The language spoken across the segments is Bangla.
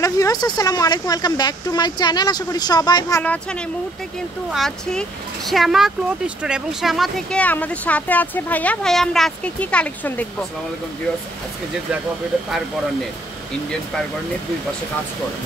হ্যালো ভিউয়ার্স আসসালামু আলাইকুম welcome back to my channel. আশা করি সবাই ভালো আছেন। এই মুহূর্তে কিন্তু আছি শ্যামা ক্লথ স্টোর এবং শ্যামা থেকে আমাদের সাথে আছে ভাইয়া। ভাইয়া আমরা আজকে কি কালেকশন দেখব? আসসালামু আলাইকুম ভিউয়ার্স আজকে যে দেখাবো এটা পার করার নেট ইন্ডিয়ান পার করার নেট দুই পাশে কাজ করে।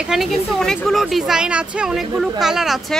এখানে কিন্তু অনেকগুলো ডিজাইন আছে অনেকগুলো কালার আছে।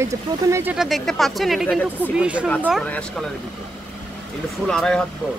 এই যে প্রথমে যেটা দেখতে পাচ্ছেন এটা কিন্তু খুবই সুন্দর। ফুল আড়াই হাত বড়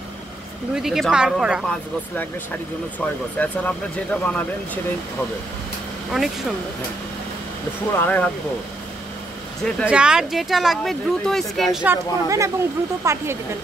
দুই দিকে পার করা। পাঁচ গজ লাগবে শাড়ির জন্য ছয় গজ। এছাড়া আপনি যেটা বানাবেন সেটাই হবে। অনেক সুন্দর। এটা ফুল আড়াই হাত বড় যেটা যার যেটা লাগবে দ্রুত স্ক্রিনশট করবেন এবং দ্রুত পাঠিয়ে দিবেন।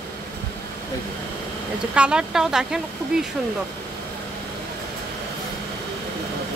এই যে কালারটাও দেখেন খুবই সুন্দর।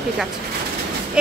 ঠিক আছে।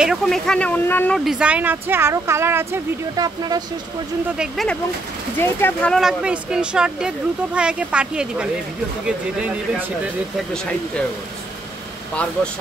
এরকম এখানে অন্যান্য ডিজাইন আছে আরও কালার আছে। ভিডিওটা আপনারা শেষ পর্যন্ত দেখবেন এবং যেটা ভালো লাগবে স্ক্রিনশট দিয়ে দ্রুত ভাইয়াকে পাঠিয়ে দিবেন।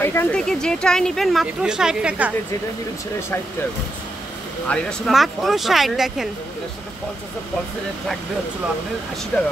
এখান থেকে যেটাই নেবেন মাত্র ষাট টাকা। মাত্র ষাট দেখেন। থাকবে হচ্ছিল আপনার আশি টাকা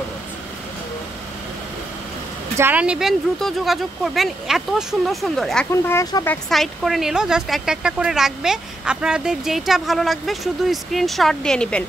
যারা নেবেন দ্রুত যোগাযোগ করবেন। এত সুন্দর সুন্দর। এখন ভাইয়া সব এক সাইড করে নিল জাস্ট একটা একটা করে রাখবে। আপনাদের যেইটা ভালো লাগবে শুধু স্ক্রিনশট দিয়ে নেবেন।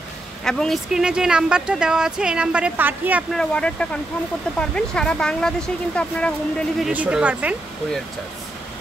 এবং স্ক্রিনে যে নাম্বারটা দেওয়া আছে এই নাম্বারে পাঠিয়ে আপনারা অর্ডারটা কনফার্ম করতে পারবেন। সারা বাংলাদেশে কিন্তু আপনারা হোম ডেলিভারি দিতে পারবেন।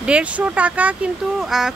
দেড়শো টাকা কিন্তু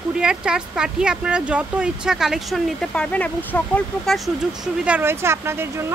কুরিয়ার চার্জ পাঠিয়ে আপনারা যত ইচ্ছা কালেকশন নিতে পারবেন এবং সকল প্রকার সুযোগ সুবিধা রয়েছে আপনাদের জন্য।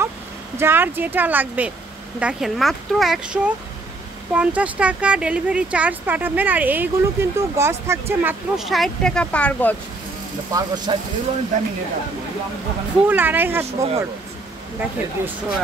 যার যেটা লাগবে দেখেন মাত্র একশো পঞ্চাশ টাকা ডেলিভারি চার্জ পাঠাবেন আর এইগুলো কিন্তু গজ থাকছে মাত্র ষাট টাকা পার গজ। দোকানে ফুল আড়াই হাত বহর। দেখেন।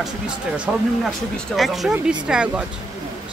একশো বিশ টাকা একশো বিশ গজ।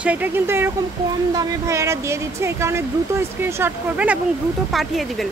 সেটা কিন্তু এরকম কম দামে ভাইয়ারা দিয়ে দিচ্ছে এই কারণে দ্রুত স্ক্রিনশট করবেন এবং দ্রুত পাঠিয়ে দিবেন।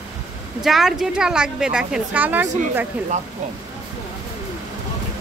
যার যেটা লাগবে দেখেন কালারগুলো দেখেন লাভ কম আর এই জন্য ভিডিও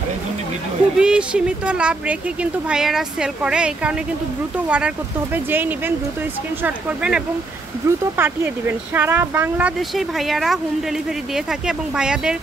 খুবই সীমিত লাভ রেখে কিন্তু ভাইয়ারা সেল করে। এই কারণে কিন্তু দ্রুত অর্ডার করতে হবে। যেই নেবেন দ্রুত স্ক্রিনশট করবেন এবং দ্রুত পাঠিয়ে দিবেন। সারা বাংলাদেশেই ভাইয়ারা হোম ডেলিভারি দিয়ে থাকে এবং ভাইয়াদের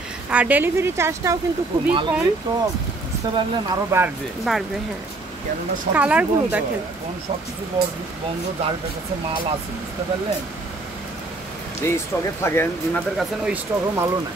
ডেলিভারি চার্জটাও কিন্তু খুবই কম। বাড়বে। বাড়বে হ্যাঁ। দেখেন। বন্ধ- বন্ধ যার কাছে মাল আছে বুঝতে পারলেন? যে স্টকে থাকেন ইনাদের কাছে ওই স্টকও মালও নাই।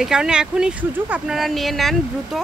এই কারণে এখনই সুযোগ আপনারা নিয়ে নেন দ্রুত।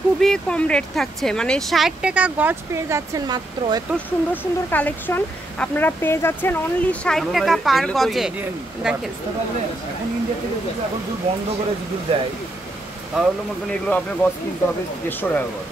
খুবই কম রেট থাকছে মানে ষাট টাকা গজ পেয়ে যাচ্ছেন মাত্র। এত সুন্দর সুন্দর কালেকশন আপনারা পেয়ে যাচ্ছেন অনলি ষাট টাকা পার গজে। দেখেন। এখন ইন্ডিয়া থেকে এখন বন্ধ করে যদি দেয় তাহলে মনে করেন এগুলো কিনতে হবে দেড়শো টাকা গছ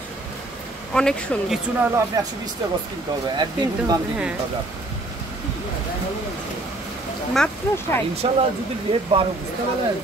অনেক সুন্দর। কিছু না হলে আপনি একশো বিশ টাকা কিনতে হবে। একদিন কিনতে হবে, দিয়ে হ্যাঁ। কিনতে হবে আপনার। মাত্র ষাট। ইনশাল্লাহ যদি রেট বাড়ো বুঝতে পারলেন?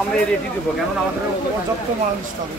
আমরা রেটই দেবো কেননা আমাদের পর্যাপ্ত মাল স্টক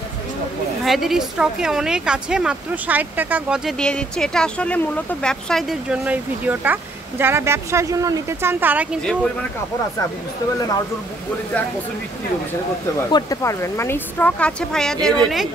ভাইদের স্টকে অনেক আছে মাত্র ষাট টাকা গজে দিয়ে দিচ্ছে। এটা আসলে মূলত ব্যবসায়ীদের জন্য এই ভিডিওটা। যারা ব্যবসার জন্য নিতে চান তারা যে কিন্তু পরিমাণে কাপড় আছে আপনি বুঝতে পারলেন আর যদি বলি যে এক বিক্রি হবে সেটা করতে পারবেন। করতে পারবেন। মানে স্টক আছে ভাইয়াদের অনেক।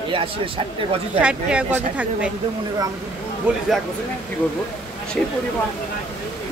গজি 60 টাকা গজে থাকবে। গজিতে মনে করেন আমি বলি যে এক বিক্রি করব সেই পরিমাণ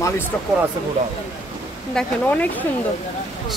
মাল স্টক করা আছে দেখেন অনেক সুন্দর।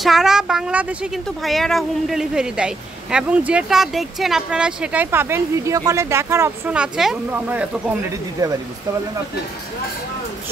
সারা বাংলাদেশে কিন্তু ভাইয়ারা হোম ডেলিভারি দেয় এবং যেটা দেখছেন আপনারা সেটাই পাবেন। ভিডিও কলে দেখার অপশন আছে। আমরা এত কম রেটে দিতে পারি বুঝতে পারলেন আপনি?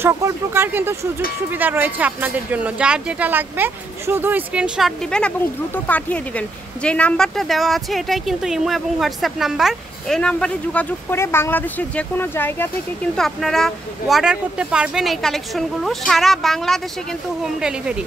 সকল প্রকার কিন্তু সুযোগ সুবিধা রয়েছে আপনাদের জন্য। যার যেটা লাগবে শুধু স্ক্রিনশট দিবেন এবং দ্রুত পাঠিয়ে দিবেন। যে নাম্বারটা দেওয়া আছে এটাই কিন্তু ইমো এবং হোয়াটসঅ্যাপ নাম্বার এই নাম্বারে যোগাযোগ করে বাংলাদেশের যে কোনো জায়গা থেকে কিন্তু আপনারা অর্ডার করতে পারবেন এই কালেকশনগুলো সারা বাংলাদেশে কিন্তু হোম ডেলিভারি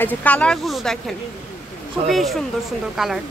এই যে কালারগুলো দেখেন খুবই সুন্দর সুন্দর কালার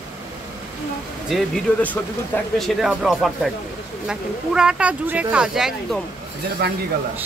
যে ভিডিওতে সত্যি থাকবে সেটা আপনার অফার থাকবে। দেখেন পুরাটা জুড়ে কাজ একদম।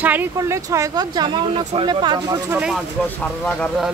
শাড়ি করলে ছয় গজ জামা ওনা করলে পাঁচ গজ হলে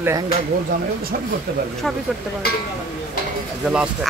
লেহেঙ্গা গোল জামা সবই করতে পারবে সবই করতে লাস্ট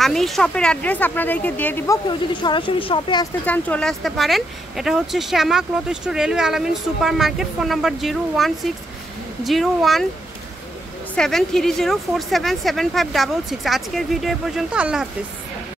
আমি শপের অ্যাড্রেস আপনাদেরকে দিয়ে দিব। কেউ যদি সরাসরি শপে আসতে চান, চলে আসতে পারেন। এটা হচ্ছে Shyama cloth store, railway Alamin super market phone number zero one six zero one seven three zero four seven seven five double six. আজকের ভিডিও পর্যন্ত আল্লাহ হাফিজ।